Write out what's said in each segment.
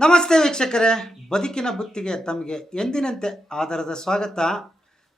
ನಮಸ್ತೆ ವೀಕ್ಷಕರೇ. ಬದುಕಿನ ಬುತ್ತಿಗೆ ತಮಗೆ ಎಂದಿನಂತೆ ಆಧಾರದ ಸ್ವಾಗತ.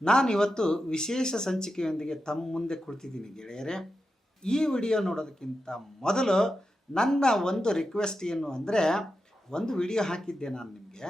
ನಾನು ಇವತ್ತು ವಿಶೇಷ ಸಂಚಿಕೆಯೊಂದಿಗೆ ತಮ್ಮ ಮುಂದೆ ಕುಳಿತಿದ್ದೀನಿ ಗೆಳೆಯರೇ. ಈ ವಿಡಿಯೋ ನೋಡೋದಕ್ಕಿಂತ ಮೊದಲು ನನ್ನ ಒಂದು ರಿಕ್ವೆಸ್ಟ್ ಏನು ಅಂದರೆ, ಒಂದು ವಿಡಿಯೋ ಹಾಕಿದ್ದೆ ನಾನು ನಿಮಗೆ.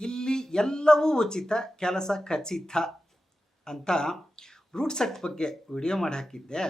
ಇಲ್ಲಿ ಎಲ್ಲವೂ ಉಚಿತ, ಕೆಲಸ ಖಚಿತ ಅಂತ ರೂಟ್ ಸೆಟ್ ಬಗ್ಗೆ ವಿಡಿಯೋ ಮಾಡಿ ಹಾಕಿದ್ದೆ.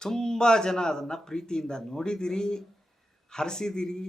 ತುಂಬ ಜನ ಅದನ್ನು ಪ್ರೀತಿಯಿಂದ ನೋಡಿದಿರಿ. ಹರಿಸಿದಿರಿ,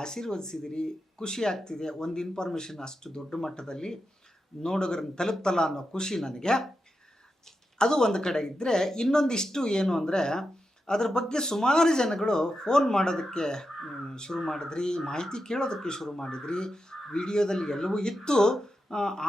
ಆಶೀರ್ವದಿಸಿದಿರಿ, ಖುಷಿ ಆಗ್ತಿದೆ. ಒಂದು ಇನ್ಫಾರ್ಮೇಷನ್ ಅಷ್ಟು ದೊಡ್ಡ ಮಟ್ಟದಲ್ಲಿ ನೋಡೋಗ್ರನ್ನ ತಲುಪ್ತಲ್ಲ ಅನ್ನೋ ಖುಷಿ ನನಗೆ. ಅದು ಒಂದು ಕಡೆ ಇದ್ದರೆ ಇನ್ನೊಂದಿಷ್ಟು ಏನು ಅಂದರೆ ಅದ್ರ ಬಗ್ಗೆ ಸುಮಾರು ಜನಗಳು ಫೋನ್ ಮಾಡೋದಕ್ಕೆ ಶುರು ಮಾಡಿದ್ರಿ, ಮಾಹಿತಿ ಕೇಳೋದಕ್ಕೆ ಶುರು ಮಾಡಿದ್ರಿ. ವಿಡಿಯೋದಲ್ಲಿ ಎಲ್ಲವೂ ಇತ್ತು.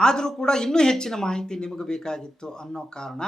ಆದರೂ ಕೂಡ ಇನ್ನೂ ಹೆಚ್ಚಿನ ಮಾಹಿತಿ ನಿಮಗೆ ಬೇಕಾಗಿತ್ತು ಅನ್ನೋ ಕಾರಣ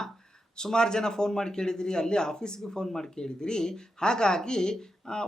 ಸುಮಾರು ಜನ ಫೋನ್ ಮಾಡಿ ಕೇಳಿದಿರಿ, ಅಲ್ಲಿ ಆಫೀಸ್ಗೆ ಫೋನ್ ಮಾಡಿ ಕೇಳಿದಿರಿ. ಹಾಗಾಗಿ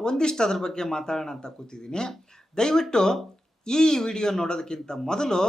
ಒಂದಿಷ್ಟು ಅದ್ರ ಬಗ್ಗೆ ಮಾತಾಡೋಣ ಅಂತ ಕೂತಿದ್ದೀನಿ. ದಯವಿಟ್ಟು ಈ ವಿಡಿಯೋ ನೋಡೋದಕ್ಕಿಂತ ಮೊದಲು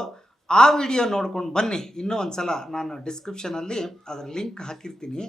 ಆ ವಿಡಿಯೋ ನೋಡ್ಕೊಂಡು ಬನ್ನಿ. ಇನ್ನೂ ಒಂದು ಸಲ ನಾನು ಡಿಸ್ಕ್ರಿಪ್ಷನಲ್ಲಿ ಅದರ ಲಿಂಕ್ ಹಾಕಿರ್ತೀನಿ.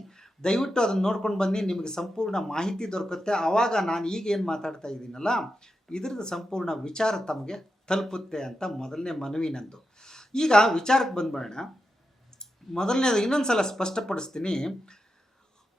ದಯವಿಟ್ಟು ಅದನ್ನು ನೋಡ್ಕೊಂಡು ಬನ್ನಿ. ನಿಮಗೆ ಸಂಪೂರ್ಣ ಮಾಹಿತಿ ದೊರಕುತ್ತೆ. ಆವಾಗ ನಾನು ಈಗ ಏನು ಮಾತಾಡ್ತಾ ಇದ್ದೀನಲ್ಲ, ಇದ್ರದ್ದು ಸಂಪೂರ್ಣ ವಿಚಾರ ತಮಗೆ ತಲುಪುತ್ತೆ ಅಂತ ಮೊದಲನೇ ಮನವಿ ನಂದು ಈಗ ವಿಚಾರಕ್ಕೆ ಬಂದ್ಬೇಡ ಮೊದಲನೇದು ಇನ್ನೊಂದು ಸಲ ಸ್ಪಷ್ಟಪಡಿಸ್ತೀನಿ.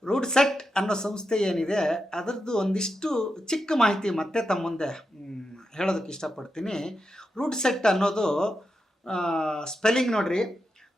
ರೂಟ್ ಸೆಟ್ ಅನ್ನೋ ಸಂಸ್ಥೆ ಏನಿದೆ, ಅದರದ್ದು ಒಂದಿಷ್ಟು ಚಿಕ್ಕ ಮಾಹಿತಿ ಮತ್ತೆ ತಮ್ಮ ಮುಂದೆ ಹೇಳೋದಕ್ಕೆ ಇಷ್ಟಪಡ್ತೀನಿ. ರೂಟ್ ಸೆಟ್ ಅನ್ನೋದು ಸ್ಪೆಲ್ಲಿಂಗ್ ನೋಡ್ರಿ.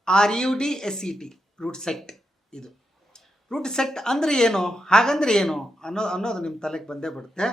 R U D S E T RUDSET ಇದು. ರೂಟ್ ಸೆಟ್ ಅಂದರೆ ಏನು, ಹಾಗಂದ್ರೆ ಏನು ಅನ್ನೋ, ಅನ್ನೋದು ನಿಮ್ಮ ತಲೆಗೆ ಬಂದೇ ಬಿಡುತ್ತೆ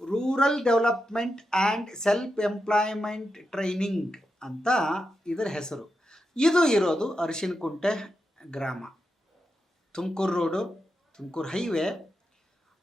rural development and self employment training ಅಂತ ಇದರ ಹೆಸರು. ಇದು ಇರೋದು ಅರಿಶಿನಕುಂಟೆ ಗ್ರಾಮ. Tumakuru road, Tumakuru highway.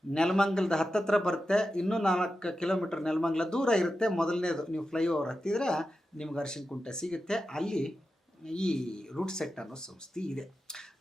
ನೆಲಮಂಗಲದ ಹತ್ತತ್ರ ಬರುತ್ತೆ. ಇನ್ನೂ ನಾಲ್ಕು ಕಿಲೋಮೀಟರ್ ನೆಲಮಂಗಲ ದೂರ ಇರುತ್ತೆ. ಮೊದಲನೇದು ನೀವು ಫ್ಲೈಓವರ್ ಹತ್ತಿದ್ರೆ ನಿಮ್ಗೆ ಅರಿಶಿನಕುಂಟೆ ಸಿಗುತ್ತೆ. ಅಲ್ಲಿ ಈ ರೂಟ್ ಸೆಟ್ ಅನ್ನೋ ಸಂಸ್ಥೆ ಇದೆ.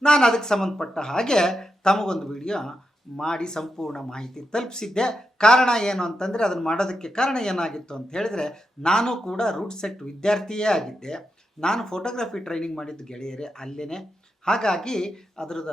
ನಾನು ಅದಕ್ಕೆ ಸಂಬಂಧಪಟ್ಟ ಹಾಗೆ ತಮಗೊಂದು ವಿಡಿಯೋ ಮಾಡಿ ಸಂಪೂರ್ಣ ಮಾಹಿತಿ ತಲುಪಿಸಿದ್ದೆ. ಕಾರಣ ಏನು ಅಂತಂದರೆ, ಅದನ್ನು ಮಾಡೋದಕ್ಕೆ ಕಾರಣ ಏನಾಗಿತ್ತು ಅಂತ ಹೇಳಿದರೆ, ನಾನು ಕೂಡ ರೂಟ್ ಸೆಟ್ ವಿದ್ಯಾರ್ಥಿಯೇ ಆಗಿದ್ದೆ. ನಾನು ಫೋಟೋಗ್ರಫಿ ಟ್ರೈನಿಂಗ್ ಮಾಡಿದ್ದು ಗೆಳೆಯರೇ ಅಲ್ಲೇ ಹಾಗಾಗಿ ಅದರದ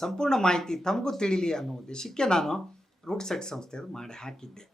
ಸಂಪೂರ್ಣ ಮಾಹಿತಿ ತಮಗೂ ತಿಳಿಲಿ ಅನ್ನೋ ಉದ್ದೇಶಕ್ಕೆ ನಾನು ರೂಟ್ ಸೆಟ್ ಸಂಸ್ಥೆದು ಮಾಡಿ ಹಾಕಿದ್ದೆ.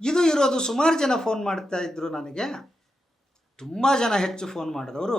ಇದು ಇರೋದು ಸುಮಾರು ಜನ ಫೋನ್ ಮಾಡ್ತಾ ಇದ್ದರು ನನಗೆ. ತುಂಬ ಜನ ಹೆಚ್ಚು ಫೋನ್ ಮಾಡಿದವರು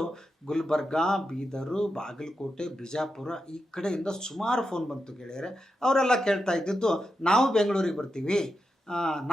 ಗುಲ್ಬರ್ಗ, ಬೀದರು, ಬಾಗಲಕೋಟೆ, ಬಿಜಾಪುರ ಈ ಕಡೆಯಿಂದ ಸುಮಾರು ಫೋನ್ ಬಂತು ಗೆಳೆಯರೆ. ಅವರೆಲ್ಲ ಕೇಳ್ತಾ ಇದ್ದಿದ್ದು, ನಾವು ಬೆಂಗಳೂರಿಗೆ ಬರ್ತೀವಿ.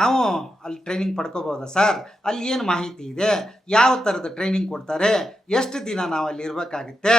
ನಾವು ಅಲ್ಲಿ ಟ್ರೈನಿಂಗ್ ಪಡ್ಕೋಬೋದಾ ಸರ್? ಅಲ್ಲಿ ಏನು ಮಾಹಿತಿ ಇದೆ? ಯಾವ ಥರದ ಟ್ರೈನಿಂಗ್ ಕೊಡ್ತಾರೆ? ಎಷ್ಟು ದಿನ ನಾವು ಅಲ್ಲಿ ಇರಬೇಕಾಗುತ್ತೆ?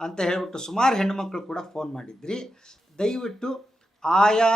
ಅಂತ ಹೇಳ್ಬಿಟ್ಟು ಸುಮಾರು ಹೆಣ್ಣುಮಕ್ಳು ಕೂಡ ಫೋನ್ ಮಾಡಿದ್ರಿ. ದಯವಿಟ್ಟು ಆಯಾ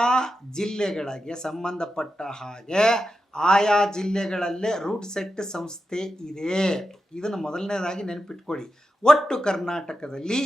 ಜಿಲ್ಲೆಗಳಿಗೆ ಸಂಬಂಧಪಟ್ಟ ಹಾಗೆ ಆಯಾ ಜಿಲ್ಲೆಗಳಲ್ಲೇ ರೂಟ್ ಸೆಟ್ ಸಂಸ್ಥೆ ಇದೆ. ಇದನ್ನು ಮೊದಲನೇದಾಗಿ ನೆನಪಿಟ್ಕೊಳ್ಳಿ. ಒಟ್ಟು ಕರ್ನಾಟಕದಲ್ಲಿ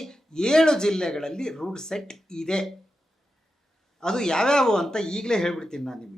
ಏಳು ಜಿಲ್ಲೆಗಳಲ್ಲಿ ರೂಟ್ ಸೆಟ್ ಇದೆ. ಅದು ಯಾವ್ಯಾವು ಅಂತ ಈಗಲೇ ಹೇಳ್ಬಿಡ್ತೀನಿ ನಾನು ನಿಮಗೆ.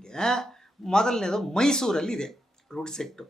ಮೊದಲನೇದು ಮೈಸೂರಲ್ಲಿದೆ ರೂಟ್ ಸೆಟ್ಟು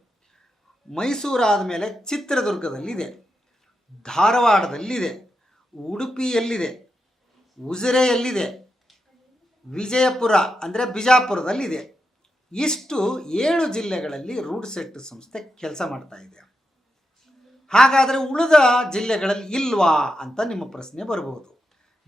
ಮೈಸೂರು ಆದಮೇಲೆ ಚಿತ್ರದುರ್ಗದಲ್ಲಿದೆ, ಧಾರವಾಡದಲ್ಲಿದೆ, ಉಡುಪಿಯಲ್ಲಿದೆ, ಉಜಿರೆಯಲ್ಲಿದೆ, ವಿಜಯಪುರ ಅಂದರೆ ಬಿಜಾಪುರದಲ್ಲಿದೆ. ಇಷ್ಟು ಏಳು ಜಿಲ್ಲೆಗಳಲ್ಲಿ ರೂಟ್ ಸೆಟ್ ಸಂಸ್ಥೆ ಕೆಲಸ ಮಾಡ್ತಾ ಇದೆ. ಹಾಗಾದರೆ ಉಳಿದ ಜಿಲ್ಲೆಗಳಲ್ಲಿ ಇಲ್ವಾ ಅಂತ ನಿಮ್ಮ ಪ್ರಶ್ನೆ ಬರಬಹುದು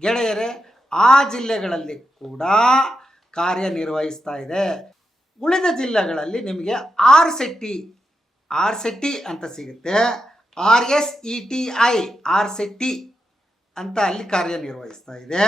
ಗೆಳೆಯರೇ, ಆ ಜಿಲ್ಲೆಗಳಲ್ಲಿ ಕೂಡ ಕಾರ್ಯನಿರ್ವಹಿಸ್ತಾ ಇದೆ. ಉಳಿದ ಜಿಲ್ಲೆಗಳಲ್ಲಿ ನಿಮಗೆ ಆರ್ ಸೆಟ್ಟಿ ಆರ್ ಸೆಟ್ಟಿ ಅಂತ ಸಿಗುತ್ತೆ. R S E T I, R SETI ಅಂತ ಅಲ್ಲಿ ಕಾರ್ಯನಿರ್ವಹಿಸ್ತಾ ಇದೆ.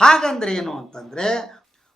ಹಾಗಂದ್ರೆ ಏನು ಅಂತಂದರೆ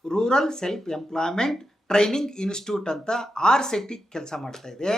rural self employment training institute ಅಂತ ಆರ್ ಸೆಟ್ಟಿ ಕೆಲಸ ಮಾಡ್ತಾ ಇದೆ.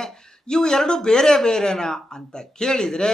ಇವು ಎರಡು ಬೇರೆ ಬೇರೆನಾ ಅಂತ ಕೇಳಿದರೆ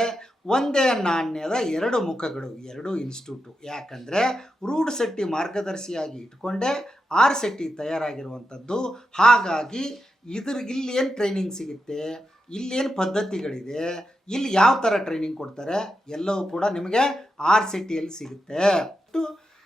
ಒಂದೇ ನಾಣ್ಯದ ಎರಡು ಮುಖಗಳು, ಎರಡು ಇನ್ಸ್ಟಿಟ್ಯೂಟು. ಯಾಕಂದರೆ ರೂಢ್ ಸೆಟ್ಟಿ ಮಾರ್ಗದರ್ಶಿಯಾಗಿ ಇಟ್ಕೊಂಡೆ ಆರ್ ಸೆಟ್ಟಿ ತಯಾರಾಗಿರುವಂಥದ್ದು. ಹಾಗಾಗಿ ಇದ್ರ ಏನು ಟ್ರೈನಿಂಗ್ ಸಿಗುತ್ತೆ ಇಲ್ಲೇನು ಪದ್ಧತಿಗಳಿದೆ, ಇಲ್ಲಿ ಯಾವ ಥರ ಟ್ರೈನಿಂಗ್ ಕೊಡ್ತಾರೆ ಎಲ್ಲವೂ ಕೂಡ ನಿಮಗೆ ಆರ್ ಸಿಟಿಯಲ್ಲಿ ಸಿಗುತ್ತೆ.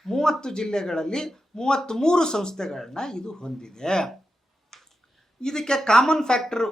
ಮೂವತ್ತು ಜಿಲ್ಲೆಗಳಲ್ಲಿ ಮೂವತ್ತ್ಮೂರು ಸಂಸ್ಥೆಗಳನ್ನ ಇದು ಹೊಂದಿದೆ. ಇದಕ್ಕೆ ಕಾಮನ್ ಫ್ಯಾಕ್ಟರ್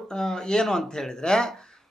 ಏನು ಅಂತ ಹೇಳಿದರೆ,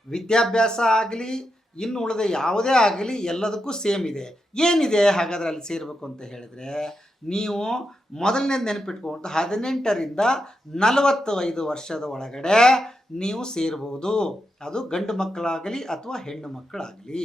ವಿದ್ಯಾಭ್ಯಾಸ ಆಗಲಿ, ಇನ್ನು ಉಳಿದ ಯಾವುದೇ ಆಗಲಿ ಎಲ್ಲದಕ್ಕೂ ಸೇಮ್ ಇದೆ. ಏನಿದೆ ಹಾಗಾದ್ರೆ ಅಲ್ಲಿ ಸೇರಬೇಕು ಅಂತ ಹೇಳಿದರೆ, ನೀವು ಮೊದಲನೇ ನೆನಪಿಟ್ಕೊಂಡು ಹದಿನೆಂಟರಿಂದ ನಲವತ್ತೈದು ವರ್ಷದ ಒಳಗಡೆ ನೀವು ಸೇರ್ಬೋದು. ಅದು ಗಂಡು ಮಕ್ಕಳಾಗಲಿ ಅಥವಾ ಹೆಣ್ಣು ಮಕ್ಕಳಾಗಲಿ.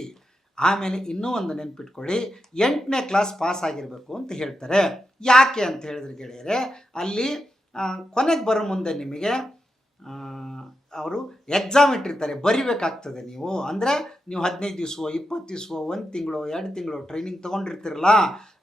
ಆಮೇಲೆ ಇನ್ನೂ ಒಂದು ನೆನ್ಪಿಟ್ಕೊಳ್ಳಿ, ಎಂಟನೇ ಕ್ಲಾಸ್ ಪಾಸ್ ಆಗಿರಬೇಕು ಅಂತ ಹೇಳ್ತಾರೆ. ಯಾಕೆ ಅಂತ ಹೇಳಿದ್ರೆ ಗೆಳೆಯರೆ, ಅಲ್ಲಿ ಕೊನೆಗೆ ಬರೋ ಮುಂದೆ ನಿಮಗೆ ಅವರು ಎಕ್ಸಾಮ್ ಇಟ್ಟಿರ್ತಾರೆ, ಬರಿಬೇಕಾಗ್ತದೆ ನೀವು. ಅಂದರೆ ನೀವು ಹದಿನೈದು ದಿವಸವೋ, ಇಪ್ಪತ್ತು ದಿವಸವೋ, ಒಂದು ತಿಂಗಳು, ಎರಡು ತಿಂಗಳು ಟ್ರೈನಿಂಗ್ ತೊಗೊಂಡಿರ್ತಿರಲ್ಲ,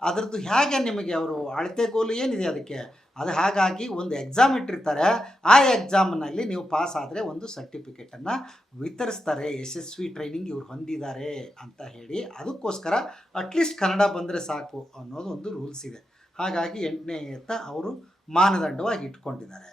ಅದರದ್ದು ಹೇಗೆ ನಿಮಗೆ ಅವರು ಅಳತೆಗೋಲು ಏನಿದೆ ಅದಕ್ಕೆ? ಅದು ಹಾಗಾಗಿ ಒಂದು ಎಕ್ಸಾಮ್ ಇಟ್ಟಿರ್ತಾರೆ. ಆ ಎಕ್ಸಾಮ್ನಲ್ಲಿ ನೀವು ಪಾಸ್ ಆದರೆ ಒಂದು ಸರ್ಟಿಫಿಕೇಟನ್ನು ವಿತರಿಸ್ತಾರೆ. ಯಶಸ್ವಿ ಟ್ರೈನಿಂಗ್ ಇವ್ರು ಹೊಂದಿದ್ದಾರೆ ಅಂತ ಹೇಳಿ. ಅದಕ್ಕೋಸ್ಕರ ಅಟ್ಲೀಸ್ಟ್ ಕನ್ನಡ ಬಂದರೆ ಸಾಕು ಅನ್ನೋದು ಒಂದು ರೂಲ್ಸ್ ಇದೆ. ಹಾಗಾಗಿ ಎಂಟನೇ ಎತ್ತ ಅವರು ಮಾನದಂಡವಾಗಿ ಇಟ್ಕೊಂಡಿದ್ದಾರೆ.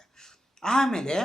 ಆಮೇಲೆ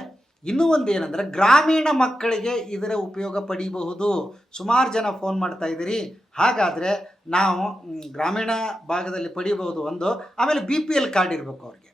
ಇನ್ನೂ ಒಂದು ಏನಂದರೆ ಗ್ರಾಮೀಣ ಮಕ್ಕಳಿಗೆ ಇದರ ಉಪಯೋಗ ಪಡೀಬಹುದು. ಸುಮಾರು ಜನ ಫೋನ್ ಮಾಡ್ತಾ ಇದ್ದೀರಿ. ಹಾಗಾದರೆ ನಾವು ಗ್ರಾಮೀಣ ಭಾಗದಲ್ಲಿ ಪಡೀಬಹುದು ಒಂದು. ಆಮೇಲೆ ಬಿ ಪಿ ಎಲ್ ಕಾರ್ಡ್ ಇರಬೇಕು ಅವ್ರಿಗೆ.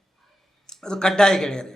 ಅದು ಕಡ್ಡಾಯ ಗೆಳೆಯರೆ.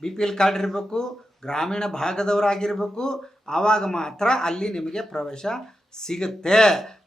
ಬಿ ಪಿ ಎಲ್ ಕಾರ್ಡ್ ಇರಬೇಕು, ಗ್ರಾಮೀಣ ಭಾಗದವರಾಗಿರಬೇಕು. ಆವಾಗ ಮಾತ್ರ ಅಲ್ಲಿ ನಿಮಗೆ ಪ್ರವೇಶ ಸಿಗುತ್ತೆ.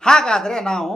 ಹಾಗಾದರೆ ನಾವು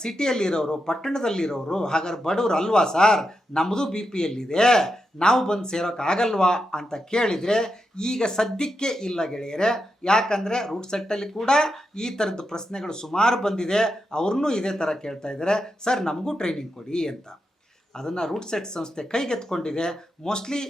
ಸಿಟಿಯಲ್ಲಿರೋರು, ಪಟ್ಟಣದಲ್ಲಿರೋರು, ಹಾಗಾದ್ರೆ ಬಡವರು ಅಲ್ವಾ ಸರ್? ನಮ್ಮದು ಬಿ ಪಿ ಎಲ್ಲಿದೆ ನಾವು ಬಂದು ಸೇರೋಕ್ಕಾಗಲ್ವಾ ಅಂತ ಕೇಳಿದರೆ, ಈಗ ಸದ್ಯಕ್ಕೆ ಇಲ್ಲ ಗೆಳೆಯರೆ. ಯಾಕಂದರೆ ರೂಟ್ ಸೆಟ್ಟಲ್ಲಿ ಕೂಡ ಈ ಥರದ್ದು ಪ್ರಶ್ನೆಗಳು ಸುಮಾರು ಬಂದಿದೆ. ಅವ್ರನ್ನೂ ಇದೇ ಥರ ಕೇಳ್ತಾ ಇದ್ದಾರೆ. ಸರ್, ನಮಗೂ ಟ್ರೈನಿಂಗ್ ಕೊಡಿ ಅಂತ. ಅದನ್ನು ರೂಟ್ ಸೆಟ್ ಸಂಸ್ಥೆ ಕೈಗೆತ್ಕೊಂಡಿದೆ ಮೋಸ್ಟ್ಲಿ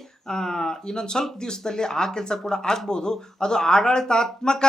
ಇನ್ನೊಂದು ಸ್ವಲ್ಪ ದಿವಸದಲ್ಲಿ ಆ ಕೆಲಸ ಕೂಡ ಆಗ್ಬೋದು. ಅದು ಆಡಳಿತಾತ್ಮಕ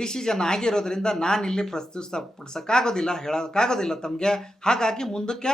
ಡಿಸಿಷನ್ ಆಗಿರೋದ್ರಿಂದ ನಾನಿಲ್ಲಿ ಪ್ರಸ್ತುತಪಡಿಸೋಕ್ಕಾಗೋದಿಲ್ಲ ಹೇಳೋಕ್ಕಾಗೋದಿಲ್ಲ ತಮಗೆ. ಹಾಗಾಗಿ ಮುಂದಕ್ಕೆ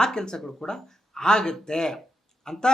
ಆ ಕೆಲಸಗಳು ಕೂಡ ಆಗುತ್ತೆ ಅಂತ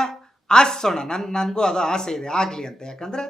ಆಶಿಸೋಣ ನನ್ನ ನನಗೂ ಅದು ಆಸೆ ಇದೆ, ಆಗಲಿ ಅಂತ. ಯಾಕಂದರೆ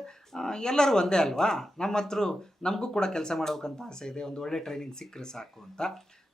ಎಲ್ಲರೂ ಒಂದೇ ಅಲ್ವಾ? ನಮ್ಮ ಹತ್ರ ನಮಗೂ ಕೂಡ ಕೆಲಸ ಮಾಡಬೇಕಂತ ಆಸೆ ಇದೆ, ಒಂದು ಒಳ್ಳೆ ಟ್ರೈನಿಂಗ್ ಸಿಕ್ಕರೆ ಸಾಕು ಅಂತ.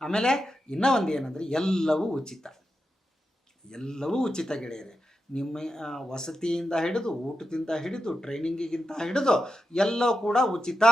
ಆಮೇಲೆ ಇನ್ನೂ ಒಂದು ಏನಂದರೆ ಎಲ್ಲವೂ ಉಚಿತ. ಎಲ್ಲವೂ ಉಚಿತ ಗೆಳೆಯರೆ. ನಿಮ್ಮ ವಸತಿಯಿಂದ ಹಿಡಿದು, ಊಟದಿಂದ ಹಿಡಿದು ಟ್ರೈನಿಂಗಿಗಿಂತ ಹಿಡಿದು ಎಲ್ಲವೂ ಕೂಡ ಉಚಿತ.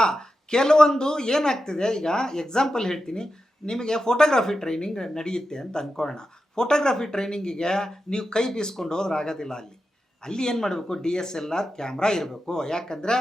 ಕೆಲವೊಂದು ಏನಾಗ್ತಿದೆ, ಈಗ ಎಕ್ಸಾಂಪಲ್ ಹೇಳ್ತೀನಿ. ನಿಮಗೆ ಫೋಟೋಗ್ರಫಿ ಟ್ರೈನಿಂಗ್ ನಡೆಯುತ್ತೆ ಅಂತ ಅಂದ್ಕೊಳ್ಳೋಣ ಫೋಟೋಗ್ರಫಿ ಟ್ರೈನಿಂಗಿಗೆ ನೀವು ಕೈ ಬೀಸ್ಕೊಂಡು ಹೋದ್ರೆ ಆಗೋದಿಲ್ಲ ಅಲ್ಲಿ. ಅಲ್ಲಿ ಏನು ಮಾಡಬೇಕು? D S L R camera ಇರಬೇಕು. ಯಾಕಂದರೆ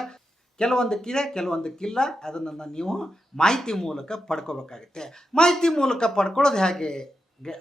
ಕೆಲವೊಂದಕ್ಕಿದೆ, ಕೆಲವೊಂದಕ್ಕಿಲ್ಲ. ಅದನ್ನು ನೀವು ಮಾಹಿತಿ ಮೂಲಕ ಪಡ್ಕೋಬೇಕಾಗುತ್ತೆ. ಮಾಹಿತಿ ಮೂಲಕ ಪಡ್ಕೊಳ್ಳೋದು ಹೇಗೆ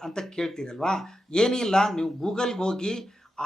ಅಂತ ಕೇಳ್ತೀರಲ್ವಾ? ಏನಿಲ್ಲ ನೀವು ಗೂಗಲ್ಗೆ ಹೋಗಿ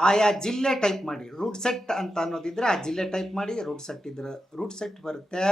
ಆಯಾ ಜಿಲ್ಲೆ ಟೈಪ್ ಮಾಡಿ. ರೂಟ್ ಸೆಟ್ ಅಂತ ಅನ್ನೋದಿದ್ರೆ ಆ ಜಿಲ್ಲೆ ಟೈಪ್ ಮಾಡಿ ರೂಟ್ ಸೆಟ್ ಇದ್ರೆ ರೂಟ್ ಸೆಟ್ ಬರುತ್ತೆ.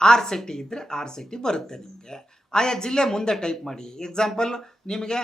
ಆರ್ ಸೆಟ್ಟಿ ಇದ್ದರೆ ಆರ್ ಸೆಟ್ಟಿ ಬರುತ್ತೆ ನಿಮಗೆ. ಆಯಾ ಜಿಲ್ಲೆ ಮುಂದೆ ಟೈಪ್ ಮಾಡಿ. ಎಕ್ಸಾಂಪಲ್ ನಿಮಗೆ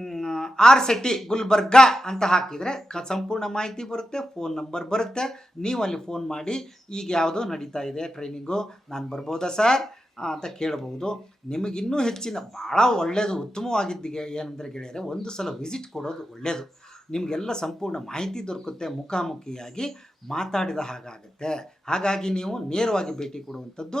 ಆರ್ ಸೆಟ್ಟಿ ಗುಲ್ಬರ್ಗ ಅಂತ ಹಾಕಿದರೆ ಕ, ಸಂಪೂರ್ಣ ಮಾಹಿತಿ ಬರುತ್ತೆ ಫೋನ್ ನಂಬರ್ ಬರುತ್ತೆ. ನೀವು ಅಲ್ಲಿ ಫೋನ್ ಮಾಡಿ, ಈಗ ಯಾವುದೋ ನಡೀತಾ ಇದೆ ಟ್ರೈನಿಂಗು ನಾನು ಬರ್ಬೋದಾ ಸರ್ ಅಂತ ಕೇಳಬಹುದು. ನಿಮಗಿನ್ನೂ ಹೆಚ್ಚಿನ ಭಾಳ ಒಳ್ಳೆಯದು ಉತ್ತಮವಾಗಿದ್ದಿಗೆ ಏನಂದರೆ ಗೆಳೆಯರೆ, ಒಂದು ಸಲ ವಿಸಿಟ್ ಕೊಡೋದು ಒಳ್ಳೆಯದು ನಿಮಗೆಲ್ಲ ಸಂಪೂರ್ಣ ಮಾಹಿತಿ ದೊರಕುತ್ತೆ, ಮುಖಾಮುಖಿಯಾಗಿ ಮಾತಾಡಿದ ಹಾಗಾಗುತ್ತೆ. ಹಾಗಾಗಿ ನೀವು ನೇರವಾಗಿ ಭೇಟಿ ಕೊಡುವಂಥದ್ದು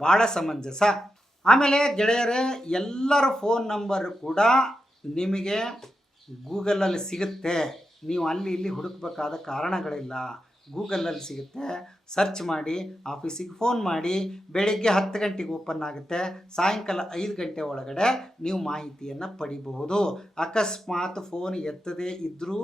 ಭಾಳ ಸಮಂಜಸ. ಆಮೇಲೆ ಗೆಳೆಯರೇ, ಎಲ್ಲರ ಫೋನ್ ನಂಬರ್ ಕೂಡ ನಿಮಗೆ ಗೂಗಲಲ್ಲಿ ಸಿಗುತ್ತೆ. ನೀವು ಅಲ್ಲಿ ಇಲ್ಲಿ ಹುಡುಕಬೇಕಾದ ಕಾರಣಗಳಿಲ್ಲ. ಗೂಗಲಲ್ಲಿ ಸಿಗುತ್ತೆ. ಸರ್ಚ್ ಮಾಡಿ, ಆಫೀಸಿಗೆ ಫೋನ್ ಮಾಡಿ, ಬೆಳಿಗ್ಗೆ ಹತ್ತು ಗಂಟೆಗೆ ಓಪನ್ ಆಗುತ್ತೆ. ಸಾಯಂಕಾಲ ಐದು ಗಂಟೆ ಒಳಗಡೆ ನೀವು ಮಾಹಿತಿಯನ್ನು ಪಡಿಬಹುದು. ಅಕಸ್ಮಾತ್ ಫೋನ್ ಎತ್ತದೇ ಇದ್ದರೂ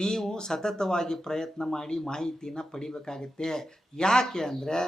ನೀವು ಸತತವಾಗಿ ಪ್ರಯತ್ನ ಮಾಡಿ ಮಾಹಿತಿಯನ್ನು ಪಡಿಬೇಕಾಗುತ್ತೆ. ಯಾಕೆ ಅಂದರೆ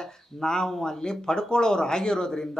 ನಾವು ಅಲ್ಲಿ ಪಡ್ಕೊಳ್ಳೋರು ಆಗಿರೋದ್ರಿಂದ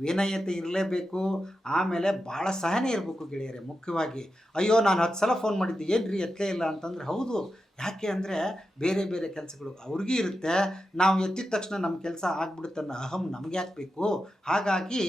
ವಿನಯತೆ ಇರಲೇಬೇಕು. ಆಮೇಲೆ ಭಾಳ ಸಹನೆ ಇರಬೇಕು ಗೆಳೆಯರೆ, ಮುಖ್ಯವಾಗಿ. ಅಯ್ಯೋ, ನಾನು ಹತ್ತು ಸಲ ಫೋನ್ ಮಾಡಿದ್ದೆ ಏನು ರೀ ಎತ್ತಲೇ ಇಲ್ಲ ಅಂತಂದ್ರೆ ಹೌದು. ಯಾಕೆ ಅಂದರೆ ಬೇರೆ ಬೇರೆ ಕೆಲಸಗಳು ಅವ್ರಿಗೂ ಇರುತ್ತೆ, ನಾವು ಎತ್ತಿದ ತಕ್ಷಣ ನಮ್ಮ ಕೆಲಸ ಆಗ್ಬಿಡುತ್ತೆ ಅನ್ನೋ ಅಹಂ ನಮಗೆ ಯಾಕೆ ಬೇಕು? ಹಾಗಾಗಿ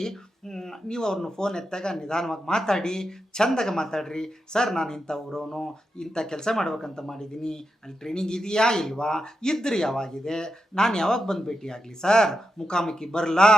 ನೀವು ಅವ್ರನ್ನ ಫೋನ್ ಎತ್ತಾಗ ನಿಧಾನವಾಗಿ ಮಾತಾಡಿ, ಚಂದಾಗ ಮಾತಾಡ್ರಿ. ಸರ್, ನಾನು ಇಂಥ ಊರವನು, ಇಂಥ ಕೆಲಸ ಮಾಡ್ಬೇಕಂತ ಮಾಡಿದ್ದೀನಿ. ಅಲ್ಲಿ ಟ್ರೈನಿಂಗ್ ಇದೆಯಾ ಇಲ್ವಾ? ಇದ್ರೆ ಯಾವಾಗಿದೆ? ನಾನು ಯಾವಾಗ ಬಂದು ಭೇಟಿಯಾಗಲಿ ಸರ್? ಮುಖಾಮುಖಿ ಬರಲಾ?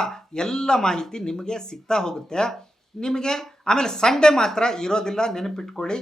ಎಲ್ಲ ಮಾಹಿತಿ ನಿಮಗೆ ಸಿಗ್ತಾ ಹೋಗುತ್ತೆ. ನಿಮಗೆ, ಆಮೇಲೆ ಸಂಡೇ ಮಾತ್ರ ಇರೋದಿಲ್ಲ, ನೆನಪಿಟ್ಕೊಳ್ಳಿ.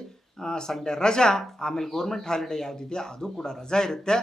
ಸಂಡೇ ರಜಾ, ಆಮೇಲೆ ಗೌರ್ಮೆಂಟ್ ಹಾಲಿಡೇ ಯಾವುದಿದೆಯೋ ಅದು ಕೂಡ ರಜಾ ಇರುತ್ತೆ.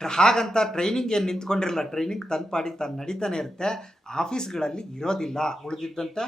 ಹಾಗಂತ ಟ್ರೈನಿಂಗ್ ಏನು ನಿಂತ್ಕೊಂಡಿರಲ್ಲ ಟ್ರೈನಿಂಗ್ ತನ್ನ ಪಾಡಿ ತಾನು ನಡೀತಾನೆ ಇರುತ್ತೆ. ಆಫೀಸ್ಗಳಲ್ಲಿ ಇರೋದಿಲ್ಲ ಉಳಿದಿದ್ದಂಥ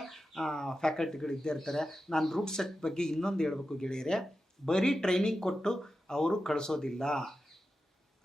ಫ್ಯಾಕಲ್ಟಿಗಳು ಇದ್ದೇ ಇರ್ತಾರೆ. ನಾನು ರೂಟ್ ಸೆಟ್ ಬಗ್ಗೆ ಇನ್ನೊಂದು ಹೇಳಬೇಕು ಗೆಳೆಯರೆ. ಬರೀ ಟ್ರೈನಿಂಗ್ ಕೊಟ್ಟು ಅವರು ಕಳಿಸೋದಿಲ್ಲ.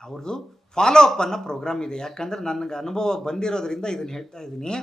ಅವ್ರದ್ದು ಫಾಲೋ ಅಪ್ ಅನ್ನೋ ಪ್ರೋಗ್ರಾಮ್ ಇದೆ. ಯಾಕಂದರೆ ನನಗೆ ಅನುಭವ ಬಂದಿರೋದ್ರಿಂದ ಇದನ್ನು ಹೇಳ್ತಾ ಇದ್ದೀನಿ.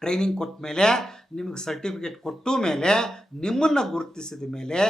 ಟ್ರೈನಿಂಗ್ ಕೊಟ್ಟ ಮೇಲೆ, ನಿಮಗೆ ಸರ್ಟಿಫಿಕೇಟ್ ಕೊಟ್ಟು ಮೇಲೆ, ನಿಮ್ಮನ್ನು ಗುರುತಿಸಿದ ಮೇಲೆ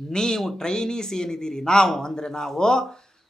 ನೀವು ಟ್ರೈನೀಸ್ ಏನಿದ್ದೀರಿ? ನಾವು ಅಂದರೆ ನಾವು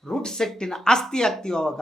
ರೂಟ್ ಸೆಟ್ಟಿನ ಆಸ್ತಿ ಆಗ್ತೀವಿ ಅವಾಗ.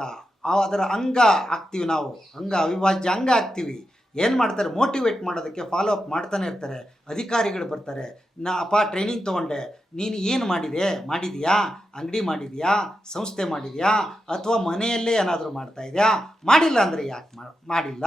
ಅದರ ಅಂಗ ಆಗ್ತೀವಿ ನಾವು. ಅಂಗ ಅವಿಭಾಜ್ಯ ಅಂಗ ಆಗ್ತೀವಿ. ಏನು ಮಾಡ್ತಾರೆ? ಮೋಟಿವೇಟ್ ಮಾಡೋದಕ್ಕೆ ಫಾಲೋ ಅಪ್ ಮಾಡ್ತಾನೆ ಇರ್ತಾರೆ. ಅಧಿಕಾರಿಗಳು ಬರ್ತಾರೆ. ನಾ, ಅಪ್ಪ ಟ್ರೈನಿಂಗ್ ತೊಗೊಂಡೆ. ನೀನು ಏನು ಮಾಡಿದೆ? ಮಾಡಿದೆಯಾ? ಅಂಗಡಿ ಮಾಡಿದೆಯಾ? ಸಂಸ್ಥೆ ಮಾಡಿದೆಯಾ? ಅಥವಾ ಮನೆಯಲ್ಲೇ ಏನಾದರೂ ಮಾಡ್ತಾ ಇದೆಯಾ? ಮಾಡಿಲ್ಲ ಅಂದರೆ ಯಾಕೆ ಮಾಡಿಲ್ಲ?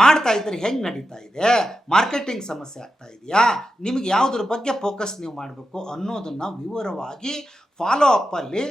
ಮಾಡ್ತಾ ಇದ್ದರೆ ಹೆಂಗೆ ನಡೀತಾ ಇದೆ? ಮಾರ್ಕೆಟಿಂಗ್ ಸಮಸ್ಯೆ ಆಗ್ತಾ ಇದೆಯಾ? ನಿಮಗೆ ಯಾವುದ್ರ ಬಗ್ಗೆ ಫೋಕಸ್ ನೀವು ಮಾಡಬೇಕು ಅನ್ನೋದನ್ನು ವಿವರವಾಗಿ ಫಾಲೋ ಅಪ್ಪಲ್ಲಿ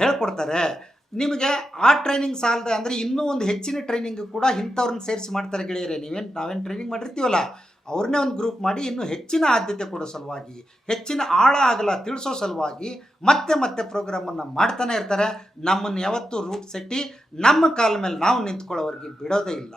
ಹೇಳ್ಕೊಡ್ತಾರೆ. ನಿಮಗೆ ಆ ಟ್ರೈನಿಂಗ್ ಸಾಲದೆ ಅಂದರೆ ಇನ್ನೂ ಒಂದು ಹೆಚ್ಚಿನ ಟ್ರೈನಿಂಗ್ ಕೂಡ ಇಂಥವ್ರನ್ನ ಸೇರಿಸಿ ಮಾಡ್ತಾರೆ ಗೆಳೆಯರೆ. ನೀವೇನು, ನಾವೇನು ಟ್ರೈನಿಂಗ್ ಮಾಡಿರ್ತೀವಲ್ಲ, ಅವ್ರನ್ನೇ ಒಂದು ಗ್ರೂಪ್ ಮಾಡಿ ಇನ್ನೂ ಹೆಚ್ಚಿನ ಆದ್ಯತೆ ಕೊಡೋ ಸಲುವಾಗಿ, ಹೆಚ್ಚಿನ ಆಳ ಆಗಲ್ಲ ತಿಳಿಸೋ ಸಲುವಾಗಿ ಮತ್ತೆ ಮತ್ತೆ ಪ್ರೋಗ್ರಾಮನ್ನು ಮಾಡ್ತಾನೆ ಇರ್ತಾರೆ. ನಮ್ಮನ್ನು ಯಾವತ್ತೂ ರೂಟ್ ಸೆಟ್ಟಿ ನಮ್ಮ ಕಾಲ ಮೇಲೆ ನಾವು ನಿಂತ್ಕೊಳ್ಳೋವರೆಗೆ ಬಿಡೋದೇ ಇಲ್ಲ.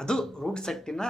ಅದು ರೂಟ್ ಸೆಟ್ಟಿನ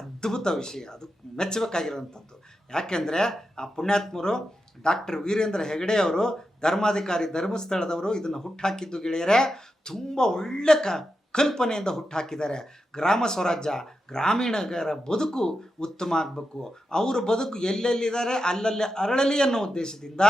ಅದ್ಭುತ ವಿಷಯ. ಅದು ಮೆಚ್ಚಬೇಕಾಗಿರೋವಂಥದ್ದು. ಯಾಕೆಂದರೆ ಆ ಪುಣ್ಯಾತ್ಮರು ಡಾಕ್ಟರ್ ವೀರೇಂದ್ರ ಹೆಗಡೆ ಅವರು ಧರ್ಮಾಧಿಕಾರಿ ಧರ್ಮಸ್ಥಳದವರು ಇದನ್ನು ಹುಟ್ಟಾಕಿದ್ದು ಗೆಳೆಯರೇ, ತುಂಬ ಒಳ್ಳೆ ಕ, ಕಲ್ಪನೆಯಿಂದ ಹುಟ್ಟಾಕಿದ್ದಾರೆ ಗ್ರಾಮ ಸ್ವರಾಜ್ಯ ಗ್ರಾಮೀಣಗರ ಬದುಕು ಉತ್ತಮ ಆಗಬೇಕು. ಅವರ ಬದುಕು ಎಲ್ಲೆಲ್ಲಿದ್ದಾರೆ, ಅಲ್ಲಲ್ಲಿ ಅರಳಲಿ ಅನ್ನೋ ಉದ್ದೇಶದಿಂದ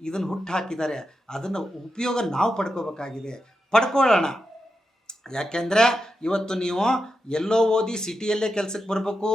ಇದನ್ನು ಹುಟ್ಟಾಕಿದ್ದಾರೆ ಅದನ್ನು ಉಪಯೋಗ ನಾವು ಪಡ್ಕೋಬೇಕಾಗಿದೆ. ಪಡ್ಕೊಳ್ಳೋಣ. ಯಾಕೆಂದರೆ ಇವತ್ತು ನೀವು ಎಲ್ಲೋ ಓದಿ ಸಿಟಿಯಲ್ಲೇ ಕೆಲಸಕ್ಕೆ ಬರಬೇಕು,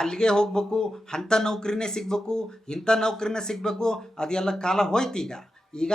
ಅಲ್ಲಿಗೆ ಹೋಗಬೇಕು, ಅಂಥ ನೌಕರಿನೇ ಸಿಗಬೇಕು, ಇಂಥ ನೌಕರಿನೇ ಸಿಗಬೇಕು, ಅದೆಲ್ಲ ಕಾಲ ಹೋಯ್ತು ಈಗ ಈಗ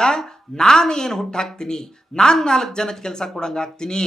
ನಾನು ಏನು ಹುಟ್ಟಾಕ್ತೀನಿ ನಾನು ನಾಲ್ಕು ಜನಕ್ಕೆ ಕೆಲಸ ಕೊಡಂಗೆ ಆಗ್ತೀನಿ.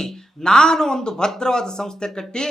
ನಾನು ಒಂದು ಭದ್ರವಾದ ಸಂಸ್ಥೆ ಕಟ್ಟಿ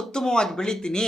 ಉತ್ತಮವಾಗಿ ಬೆಳಿತೀನಿ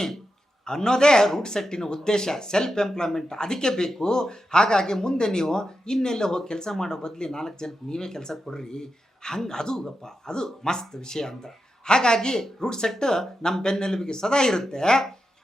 ಅನ್ನೋದೇ ರೂಟ್ ಸೆಟ್ಟಿನ ಉದ್ದೇಶ ಸೆಲ್ಫ್ ಎಂಪ್ಲಾಯ್ಮೆಂಟ್ ಅದಕ್ಕೆ ಬೇಕು. ಹಾಗಾಗಿ ಮುಂದೆ ನೀವು ಇನ್ನೆಲ್ಲ ಹೋಗಿ ಕೆಲಸ ಮಾಡೋ ಬದಲಿ ನಾಲ್ಕು ಜನಕ್ಕೆ ನೀವೇ ಕೆಲಸ ಕೊಡ್ರಿ. ಹಂಗೆ ಅದು ಗಪ್ಪ, ಅದು ಮಸ್ತ್ ವಿಷಯ ಅಂತ. ಹಾಗಾಗಿ ರೂಟ್ ಸೆಟ್ ನಮ್ಮ ಬೆನ್ನೆಲುಬಿಗೆ ಸದಾ ಇರುತ್ತೆ.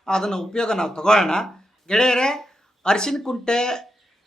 ಅದನ್ನು ಉಪಯೋಗ ನಾವು ತಗೊಳ್ಳೋಣ. ಗೆಳೆಯರೇ, ಅರಿಶಿನ ಕುಂಟೆ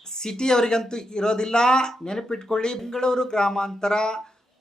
ಸಿಟಿಯವರಿಗಂತೂ ಇರೋದಿಲ್ಲ. ನೆನಪಿಟ್ಕೊಳ್ಳಿ, ಬೆಂಗಳೂರು ಗ್ರಾಮಾಂತರ,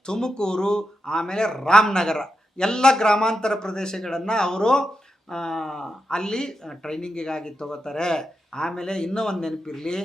ತುಮಕೂರು, ಆಮೇಲೆ ರಾಮನಗರ. ಎಲ್ಲ ಗ್ರಾಮಾಂತರ ಪ್ರದೇಶಗಳನ್ನು ಅವರು ಅಲ್ಲಿ ಟ್ರೈನಿಂಗಿಗಾಗಿ ತಗೋತಾರೆ. ಆಮೇಲೆ ಇನ್ನೂ ಒಂದು ನೆನಪಿರಲಿ,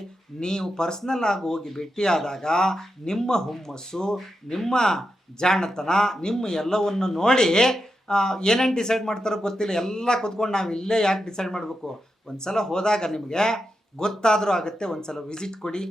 ನೀವು ಪರ್ಸ್ನಲ್ ಆಗಿ ಹೋಗಿ ಭೇಟಿಯಾದಾಗ ನಿಮ್ಮ ಹುಮ್ಮಸ್ಸು, ನಿಮ್ಮ ಜಾಣತನ, ನಿಮ್ಮ ಎಲ್ಲವನ್ನು ನೋಡಿ ಏನೇನು ಡಿಸೈಡ್ ಮಾಡ್ತಾರೋ ಗೊತ್ತಿಲ್ಲ, ಎಲ್ಲ ಕುತ್ಕೊಂಡು ನಾವು ಇಲ್ಲೇ ಯಾಕೆ ಡಿಸೈಡ್ ಮಾಡಬೇಕು? ಒಂದು ಸಲ ಹೋದಾಗ ನಿಮಗೆ ಗೊತ್ತಾದರೂ ಆಗುತ್ತೆ ಒಂದು ಸಲ ವಿಸಿಟ್ ಕೊಡಿ,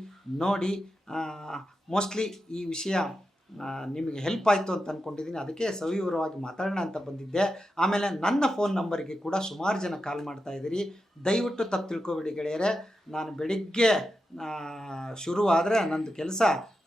ನೋಡಿ ಮೋಸ್ಟ್ಲಿ ಈ ವಿಷಯ ನಿಮಗೆ ಹೆಲ್ಪ್ ಆಯಿತು ಅಂತ ಅಂದ್ಕೊಂಡಿದ್ದೀನಿ ಅದಕ್ಕೆ ಸವಿವರವಾಗಿ ಮಾತಾಡೋಣ ಅಂತ ಬಂದಿದ್ದೆ. ಆಮೇಲೆ ನನ್ನ ಫೋನ್ ನಂಬರಿಗೆ ಕೂಡ ಸುಮಾರು ಜನ ಕಾಲ್ ಮಾಡ್ತಾ ಇದ್ದೀರಿ. ದಯವಿಟ್ಟು ತಪ್ಪು ತಿಳ್ಕೊಬೇಡಿ ಗೆಳೆಯರೆ. ನಾನು ಬೆಳಿಗ್ಗೆ ಶುರುವಾದರೆ ನಂದು ಕೆಲಸ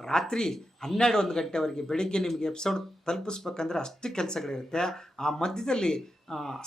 ರಾತ್ರಿ ಹನ್ನೆರಡು ಒಂದು ಗಂಟೆವರೆಗೆ ಬೆಳಿಗ್ಗೆ ನಿಮಗೆ ಎಪಿಸೋಡ್ ತಲುಪಿಸ್ಬೇಕಂದ್ರೆ ಅಷ್ಟು ಕೆಲಸಗಳಿರುತ್ತೆ. ಆ ಮಧ್ಯದಲ್ಲಿ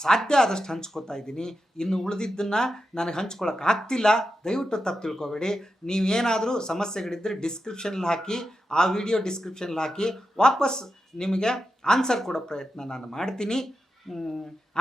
ಸಾಧ್ಯ ಆದಷ್ಟು ಹಂಚ್ಕೋತಾ ಇದ್ದೀನಿ. ಇನ್ನು ಉಳಿದಿದ್ದನ್ನು ನನಗೆ ಹಂಚ್ಕೊಳಕ್ಕೆ ಆಗ್ತಿಲ್ಲ. ದಯವಿಟ್ಟು ತಪ್ಪು ತಿಳ್ಕೊಬೇಡಿ. ನೀವೇನಾದರೂ ಸಮಸ್ಯೆಗಳಿದ್ದರೆ ಡಿಸ್ಕ್ರಿಪ್ಷನಲ್ಲಿ ಹಾಕಿ, ಆ ವಿಡಿಯೋ ಡಿಸ್ಕ್ರಿಪ್ಷನಲ್ಲಿ ಹಾಕಿ, ವಾಪಸ್ ನಿಮಗೆ ಆನ್ಸರ್ ಕೊಡೋ ಪ್ರಯತ್ನ ನಾನು ಮಾಡ್ತೀನಿ.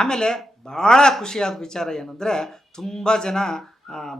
ಆಮೇಲೆ ಭಾಳ ಖುಷಿಯಾದ ವಿಚಾರ ಏನಂದರೆ, ತುಂಬ ಜನ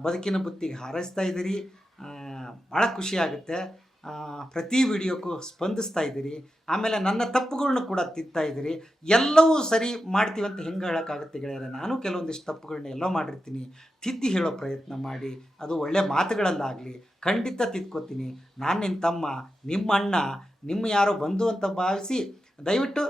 ಬದುಕಿನ ಬುತ್ತಿಗೆ ಹಾರೈಸ್ತಾ ಇದ್ದೀರಿ. ಭಾಳ ಖುಷಿಯಾಗುತ್ತೆ ಪ್ರತಿ ವಿಡಿಯೋಕ್ಕೂ ಸ್ಪಂದಿಸ್ತಾ ಇದ್ದೀರಿ. ಆಮೇಲೆ ನನ್ನ ತಪ್ಪುಗಳನ್ನ ಕೂಡ ತಿದ್ತಾ ಇದ್ದೀರಿ. ಎಲ್ಲವೂ ಸರಿ ಮಾಡ್ತೀವಿ ಅಂತ ಹೆಂಗೆ ಹೇಳೋಕ್ಕಾಗುತ್ತೆ ಗೆಳೆಯರೆ? ನಾನು ಕೆಲವೊಂದಿಷ್ಟು ತಪ್ಪುಗಳನ್ನ ಎಲ್ಲೋ ಮಾಡಿರ್ತೀನಿ. ತಿದ್ದಿ ಹೇಳೋ ಪ್ರಯತ್ನ ಮಾಡಿ. ಅದು ಒಳ್ಳೆ ಮಾತುಗಳಲ್ಲಾಗಲಿ ಖಂಡಿತ ತಿದ್ಕೋತೀನಿ. ನಾನು ನಿನ್ನ ತಮ್ಮ, ನಿಮ್ಮ ಅಣ್ಣ, ನಿಮ್ಮ ಯಾರೋ ಬಂಧು ಅಂತ ಭಾವಿಸಿ ದಯವಿಟ್ಟು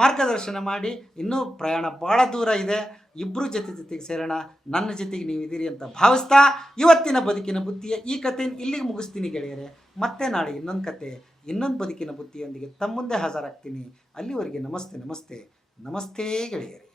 ಮಾರ್ಗದರ್ಶನ ಮಾಡಿ. ಇನ್ನೂ ಪ್ರಯಾಣ ಭಾಳ ದೂರ ಇದೆ. ಇಬ್ಬರು ಜೊತೆ ಜೊತೆಗೆ ಸೇರೋಣ. ನನ್ನ ಜೊತೆಗೆ ನೀವು ಇದ್ದೀರಿ ಅಂತ ಭಾವಿಸ್ತಾ ಇವತ್ತಿನ ಬದುಕಿನ ಬುತ್ತಿಯ ಈ ಕಥೆಯನ್ನು ಇಲ್ಲಿಗೆ ಮುಗಿಸ್ತೀನಿ ಗೆಳೆಯರೆ. ಮತ್ತೆ ನಾಳೆ ಇನ್ನೊಂದು ಕತೆ, ಇನ್ನೊಂದು ಬದುಕಿನ ಬುತ್ತಿಯೊಂದಿಗೆ ತಮ್ಮ ಮುಂದೆ ಹಾಜರಾಗ್ತೀನಿ. ಅಲ್ಲಿವರೆಗೆ ನಮಸ್ತೆ ನಮಸ್ತೆ ನಮಸ್ತೆ ಗೆಳೆಯರೆ.